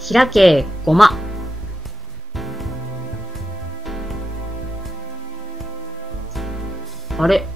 開け、ごま。あれ？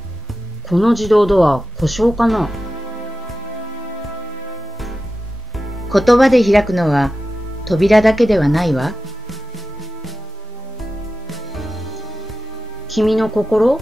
この自動ドア故障かな？言葉で開くのは扉だけではないわ。君の心？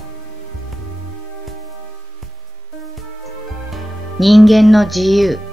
人間の自由。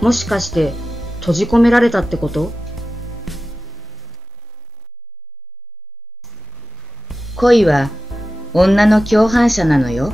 もしかして閉じ込められたってこと？恋は女の共犯者なのよ。